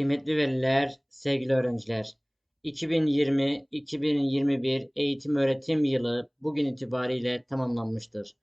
Kıymetli veliler, sevgili öğrenciler. 2020-2021 eğitim öğretim yılı bugün itibariyle tamamlanmıştır.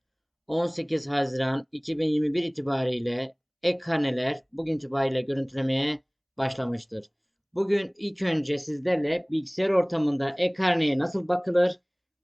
18 Haziran 2021 itibariyle e-karneler bugün itibariyle görüntülemeye başlamıştır. Bugün ilk önce sizlerle bilgisayar ortamında e-karneye nasıl bakılır?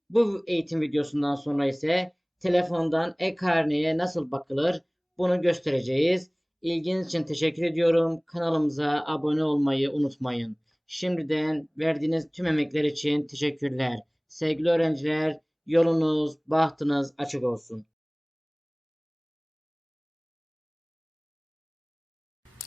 Bu eğitim videosundan sonra ise telefondan e-karneye nasıl bakılır? Bunu göstereceğiz. İlginiz için teşekkür ediyorum. Kanalımıza abone olmayı unutmayın. Şimdiden verdiğiniz tüm emekler için teşekkürler. Sevgili öğrenciler, yolunuz, bahtınız açık olsun.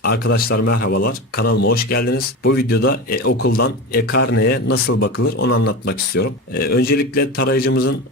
Arkadaşlar merhabalar. Kanalıma hoş geldiniz. Bu videoda e, okuldan e-karneye nasıl bakılır onu anlatmak istiyorum. E, öncelikle tarayıcımızın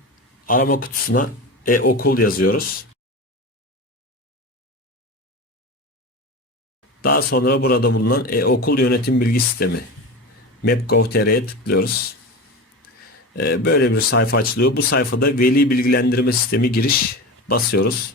arama kutusuna e-okul yazıyoruz. Daha sonra burada bulunan e-okul yönetim bilgi sistemi map.gov.tr'ye tıklıyoruz. E, böyle bir sayfa açılıyor. Bu sayfada veli bilgilendirme sistemi giriş basıyoruz.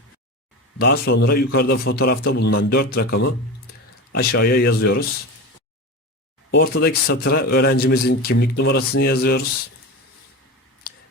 Daha sonra yukarıda fotoğrafta bulunan 4 rakamı aşağıya yazıyoruz. Ortadaki satıra öğrencimizin kimlik numarasını yazıyoruz.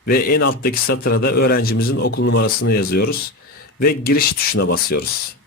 Ve en alttaki satıra da öğrencimizin okul numarasını yazıyoruz. Ve giriş tuşuna basıyoruz.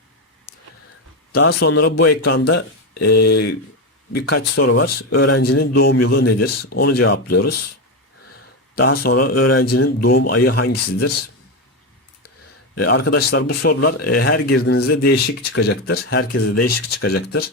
Daha sonra bu ekranda e, birkaç soru var. Öğrencinin doğum yılı nedir? Onu cevaplıyoruz. Daha sonra öğrencinin doğum ayı hangisidir? E, arkadaşlar bu sorular e, her girdiğinizde değişik çıkacaktır. Herkese değişik çıkacaktır.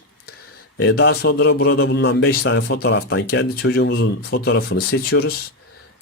E, daha sonra burada bulunan 5 tane fotoğraftan kendi çocuğumuzun fotoğrafını seçiyoruz.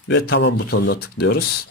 Ve tamam butonuna tıklıyoruz.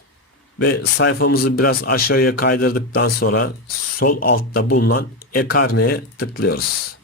Ve sayfamızı biraz aşağıya kaydırdıktan sonra sol altta bulunan e-karneye tıklıyoruz.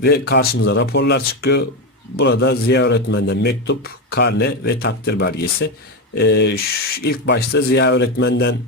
Ve karşımıza raporlar çıkıyor. Burada Ziya Öğretmen'den mektup, karne ve takdir belgesi. Ee, şu, ilk başta Ziya Öğretmen'den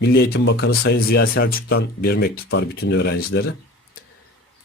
Milli Eğitim Bakanı Sayın Ziya Selçuk'tan bir mektup var bütün öğrencilere.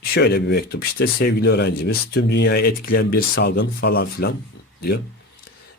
Şöyle bir mektup işte sevgili öğrencimiz tüm dünyayı etkileyen bir salgın falan filan diyor.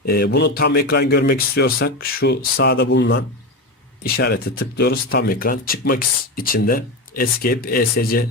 Ee, bunu tam ekran görmek istiyorsak şu sağda bulunan işarete tıklıyoruz. Tam ekran çıkmak için de Escape ESC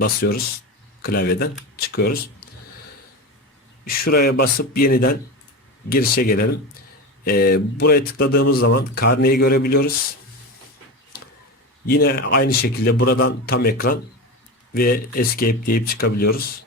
basıyoruz klavyeden çıkıyoruz. Şuraya basıp yeniden girişe gelelim. Ee, buraya tıkladığımız zaman karneyi görebiliyoruz. Yine aynı şekilde buradan tam ekran ve escape deyip çıkabiliyoruz.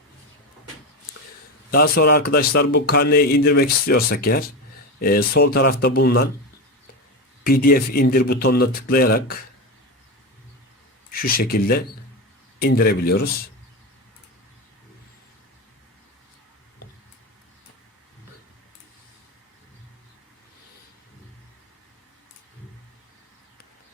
Daha sonra arkadaşlar bu karneyi indirmek istiyorsak eğer e, sol tarafta bulunan PDF indir butonuna tıklayarak şu şekilde indirebiliyoruz.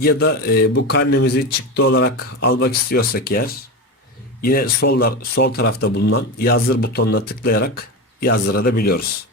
ya da e, bu karnemizi çıktı olarak almak istiyorsak eğer yine sol, sol tarafta bulunan yazdır butonuna tıklayarak yazdırabiliyoruz.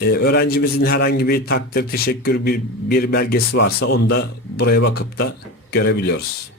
E, öğrencimizin herhangi bir takdir, teşekkür bir, bir belgesi varsa onu da buraya bakıp da görebiliyoruz.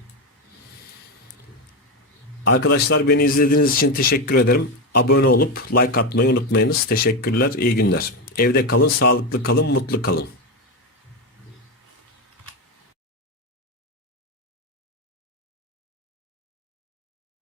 Arkadaşlar beni izlediğiniz için teşekkür ederim. Abone olup like atmayı unutmayınız. Teşekkürler, iyi günler. Evde kalın, sağlıklı kalın, mutlu kalın.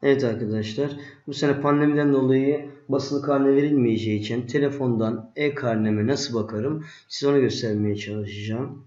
Evet arkadaşlar, bu sene pandemiden dolayı basılı karne verilmeyeceği için telefondan e-karneme nasıl bakarım size onu göstermeye çalışacağım.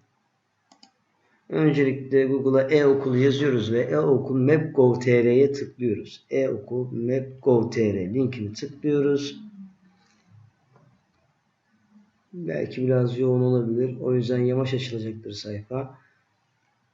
Öncelikle Google'a e-okul yazıyoruz ve e-okul map.gov.tr'ye tıklıyoruz. E-okul map.gov.tr linkini tıklıyoruz. Belki biraz yoğun olabilir. O yüzden yavaş açılacaktır sayfa.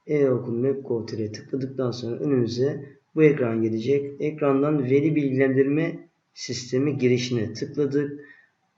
E-okul map.gov.tr'ye tıkladıktan sonra önümüze bu ekran gelecek. Ekrandan veri bilgilendirme sistemi girişine tıkladık.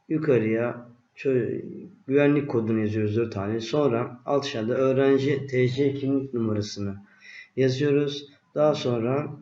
Yukarıya güvenlik kodunu yazıyoruz 4 tane. Sonra alt aşağıda öğrenci TC kimlik numarasını yazıyoruz. Daha sonra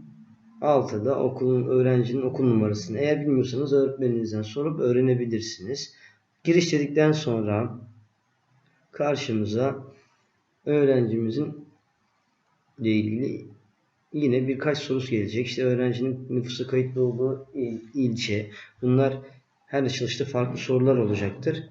altıda okulun öğrencinin okul numarasını. Eğer bilmiyorsanız öğretmeninizden sorup öğrenebilirsiniz. Giriş dedikten sonra karşımıza öğrencimizin ile ilgili yine birkaç soru gelecek. İşte öğrencinin nüfusa kayıtlı olduğu il, ilçe. Bunlar her açılışta farklı sorular olacaktır.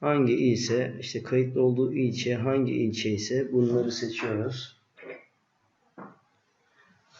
Hangi il ise işte kayıtlı olduğu ilçe hangi ilçe ise bunları seçiyoruz.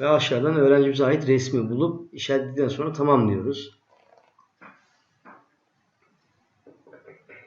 Ve aşağıdan öğrencimize ait resmi bulup işaretledikten sonra tamam diyoruz.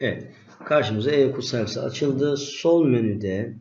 Evet. Karşımıza e-okul sayfası açıldı. Sol menüde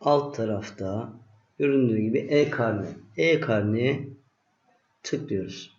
alt tarafta göründüğü gibi e-karne. E-karneye tıklıyoruz.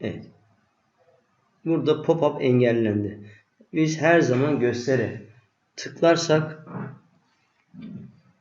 Evet. Burada pop-up engellendi. Biz her zaman göstere tıklarsak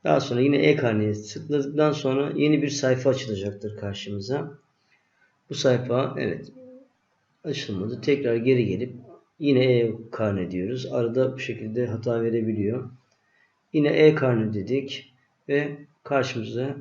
daha sonra yine e-karneye tıkladıktan sonra yeni bir sayfa açılacaktır karşımıza. Bu sayfa evet açılmadı. Tekrar geri gelip yine e-karne diyoruz. Arada bu şekilde hata verebiliyor. Yine e-karne dedik ve karşımıza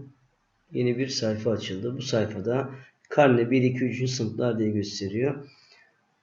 yeni bir sayfa açıldı. Bu sayfada karne 1, 2, 3. sınıflar diye gösteriyor.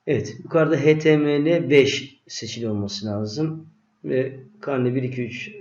Evet, yukarıda HTML 5 seçili olması lazım. Ve karne 1, 2, 3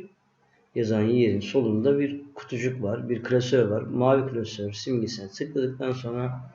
yazan yerin solunda bir kutucuk var. Bir klasör var. Mavi klasör simgesine tıkladıktan sonra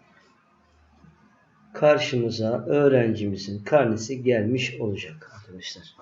karşımıza öğrencimizin karnesi gelmiş olacak arkadaşlar.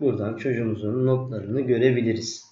Buradan çocuğumuzun notlarını görebiliriz.